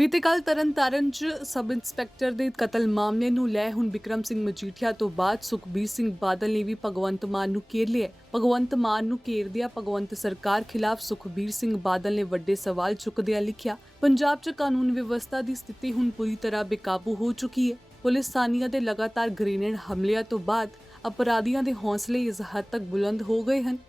ਬੀਤੇ ਕੱਲ ਤਰਨਤਾਰਨ ਚ ਸਬ ਇੰਸਪੈਕਟਰ ਦੇ ਕਤਲ ਮਾਮਲੇ ਨੂੰ ਲੈ ਹੁਣ ਵਿਕਰਮ ਸਿੰਘ ਮਜੀਠੀਆ ਤੋਂ ਬਾਅਦ ਸੁਖਬੀਰ ਸਿੰਘ ਬਾਦਲ ਨੇ ਵੀ ਭਗਵੰਤ ਮਾਨ ਨੂੰ ਘੇਰ ਲਿਆ ਭਗਵੰਤ ਮਾਨ ਨੂੰ ਘੇਰਦਿਆਂ ਭਗਵੰਤ ਸਰਕਾਰ ਖਿਲਾਫ ਸੁਖਬੀਰ ਸਿੰਘ ਬਾਦਲ ਨੇ ਵੱਡੇ ਸਵਾਲ ਚੁੱਕਦਿਆਂ ਲਿਖਿਆ, ਪੰਜਾਬ 'ਚ ਕਾਨੂੰਨ ਵਿਵਸਥਾ ਦੀ ਸਥਿਤੀ ਹੁਣ ਪੂਰੀ ਤਰ੍ਹਾਂ ਬੇਕਾਬੂ ਹੋ ਚੁੱਕੀ ਹੈ। ਪੁਲਿਸ ਸਾਨੀਆਂ ਦੇ ਲਗਾਤਾਰ ਗ੍ਰੇਨੇਡ ਹਮਲਿਆਂ ਤੋਂ ਬਾਅਦ ਅਪਰਾਧੀਆਂ ਦੇ ਹੌਸਲੇ ਇਸ ਹੱਦ ਤੱਕ ਬੁਲੰਦ ਹੋ ਗਏ ਹਨ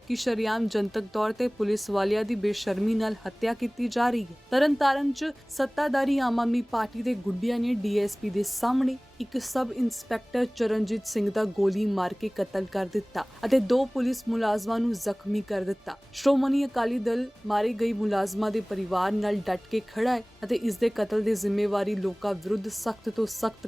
ਕਿ ਸ਼ਰੇਆਮ ਜਨਤਕ ਤੌਰ ਤੇ ਪੁਲਿਸ ਵਾਲਿਆਂ ਦੀ ਬੇਸ਼ਰਮੀ ਨਾਲ ਹੱਤਿਆ ਕੀਤੀ ਜਾ ਰਹੀ ਹੈ। ਤਰਨਤਾਰਨ 'ਚ ਸੱਤਾਧਾਰੀ ਆਮ ਆਦਮੀ ਪਾਰਟੀ ਦੇ ਗੁੱਡਿਆਂ ਨੇ ਡੀਐਸਪੀ ਦੇ ਸਾਹਮਣੇ ਇੱਕ ਸਬ ਇੰਸਪੈਕਟਰ ਚਰਨਜੀਤ ਸਿੰਘ ਦਾ ਗੋਲੀ ਮਾਰ ਕੇ ਕਤਲ ਕਰ ਦਿੱਤਾ ਅਤੇ ਦੋ ਪੁਲਿਸ ਮੁਲਾਜ਼ਮਾਂ ਨੂੰ ਜ਼ਖਮੀ ਕਰ ਦਿੱਤਾ। ਸ਼੍ਰੋਮਣੀ ਅਕਾਲੀ ਦਲ ਮਾਰੇ ਗਏ ਮੁਲਾਜ਼ਮਾਂ ਦੇ ਪਰਿਵਾਰ ਨਾਲ ਡਟ ਕੇ ਖੜਾ ਹੈ ਅਤੇ ਇਸ ਦੇ ਕਤਲ ਦੀ ਜ਼ਿੰਮੇਵਾਰੀ ਲੋਕਾਂ ਵਿਰੁੱਧ ਸਖਤ ਤੋਂ ਸਖਤ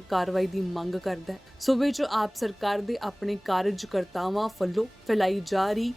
ਕਾਰਵਾਈ ਦੀ ਮੰਗ ਕਰਦਾ ਹੈ। ਸੂਬੇ 'ਚ ਆਪ ਸਰਕਾਰ ਦੇ ਆਪਣੇ ਕਾਰਜਕਰਤਾਵਾਂ ਵੱਲੋਂ ਫੈਲਾਈ ਜਾ ਰਹੀ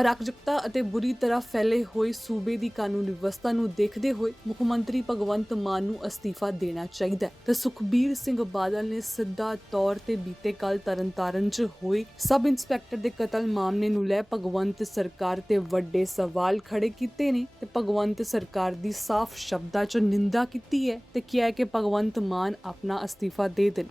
ਅਰਾਜਕਤਾ ਅਤੇ ਬੁਰੀ ਤਰ੍ਹਾਂ ਫੈਲੇ ਹੋਏ ਸੂਬੇ ਦੀ ਕਾਨੂੰਨ ਵਿਵਸਥਾ ਨੂੰ ਦੇਖਦੇ ਹੋਏ ਮੁੱਖ ਮੰਤਰੀ ਭਗਵੰਤ ਮਾਨ ਨੂੰ ਅਸਤੀਫਾ ਦੇਣਾ ਚਾਹੀਦਾ ਹੈ। ਤੇ ਸੁਖਬੀਰ ਸਿੰਘ ਬਾਦਲ ਨੇ ਸਿੱਧਾ ਤੌਰ ਤੇ ਬੀਤੇ ਕੱਲ ਤਰਨਤਾਰਨ 'ਚ ਹੋਏ ਸਬ ਇੰਸਪੈਕਟਰ ਦੇ ਕਤਲ ਮਾਮਲੇ ਨੂੰ ਲੈ ਭਗਵੰਤ ਸਰਕਾਰ ਤੇ ਵੱਡੇ ਸਵਾਲ ਖੜੇ ਕੀਤੇ ਨੇ ਤੇ ਭਗਵੰਤ ਸਰਕਾਰ ਦੀ ਸਾਫ਼ ਸ਼ਬਦਾਂ 'ਚ ਨਿੰਦਾ ਕੀਤੀ ਹੈ ਤੇ ਕਿਹਾ ਹੈ ਕਿ ਭਗਵੰਤ ਮਾਨ ਆਪਣਾ ਅਸਤੀਫਾ ਦੇ ਦੇਣ।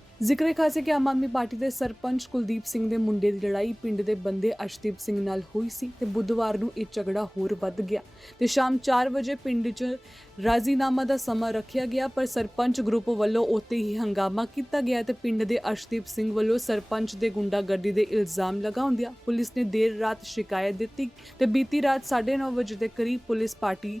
ਜ਼ਿਕਰ ਖਾਸੇ ਕਿ ਆਮ ਆਦਮੀ ਪਾਰਟੀ ਦੇ ਸਰਪੰਚ ਕੁਲਦੀਪ ਸਿੰਘ ਦੇ ਮੁੰਡੇ ਦੀ ਲੜਾਈ ਪਿੰਡ ਦੇ ਬੰਦੇ ਅਸ਼ਦੀਪ ਸਿੰਘ ਨਾਲ ਹੋਈ ਸੀ। ਤੇ ਬੁੱਧਵਾਰ ਨੂੰ ਇਹ ਝਗੜਾ ਹੋਰ ਵੱਧ ਗਿਆ ਤੇ ਸ਼ਾਮ 4 ਵਜੇ ਪਿੰਡ 'ਚ ਰਾਜ਼ੀਨਾਮਾ ਦਾ ਸਮਾਂ ਰੱਖਿਆ ਗਿਆ, ਪਰ ਸਰਪੰਚ ਗਰੁੱਪ ਵੱਲੋਂ ਉੱਥੇ ਹੀ ਹੰਗਾਮਾ ਕੀਤਾ ਗਿਆ ਤੇ ਪਿੰਡ ਦੇ ਅਰਸ਼ਦੀਪ ਸਿੰਘ ਵੱਲੋਂ ਸਰਪੰਚ ਦੇ ਗੁੰਡਾਗਰਦੀ ਦੇ ਇਲਜ਼ਾਮ ਲਗਾਉਂਦਿਆਂ ਪੁਲਿਸ ਨੇ ਦੇਰ ਰਾਤ ਸ਼ਿਕਾਇਤ ਦਿੱਤੀ ਤੇ ਬੀਤੀ ਰਾਤ 9:30 ਵਜੇ ਦੇ ਕਰੀਬ ਪੁਲਿਸ ਪਾਰਟੀ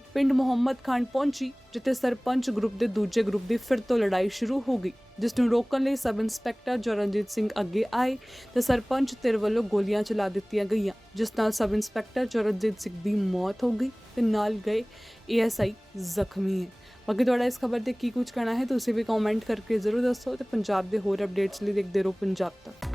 ਪਿੰਡ ਮੁਹੰਮਦ ਖਾਨ ਪਹੁੰਚੀ ਜਿੱਥੇ ਸਰਪੰਚ ਗਰੁੱਪ ਦੇ ਦੂਜੇ ਗਰੁੱਪ ਦੀ ਫਿਰ ਤੋਂ ਲੜਾਈ ਸ਼ੁਰੂ ਹੋ ਗਈ, ਜਿਸ ਨੂੰ ਰੋਕਣ ਲਈ ਸਬ ਇੰਸਪੈਕਟਰ ਜਰਨਜੀਤ ਸਿੰਘ ਅੱਗੇ ਆਏ ਤੇ ਸਰਪੰਚ ਧਿਰ ਵੱਲੋਂ ਗੋਲੀਆਂ ਚਲਾ ਦਿੱਤੀਆਂ ਗਈਆਂ, ਜਿਸ ਨਾਲ ਸਬ ਇੰਸਪੈਕਟਰ ਜਰਨਜੀਤ ਸਿੰਘ ਦੀ ਮੌਤ ਹੋ ਗਈ ਤੇ ਨਾਲ ਗਏ ਏਐਸਆਈ ਜ਼ਖਮੀ। ਹੈ ਬਾਕੀ ਤੁਹਾਡਾ ਇਸ ਖਬਰ ਤੇ ਕੀ ਕੁਝ ਕਹਿਣਾ ਹੈ, ਤੁਸੀਂ ਵੀ ਕਮੈਂਟ ਕਰਕੇ ਜ਼ਰੂਰ ਦੱਸੋ ਤੇ ਪੰਜਾਬ ਦੇ ਹੋਰ ਅਪਡੇਟਸ ਲਈ ਦੇਖਦੇ ਰਹੋ ਪੰਜਾਬ ਤੱਕ।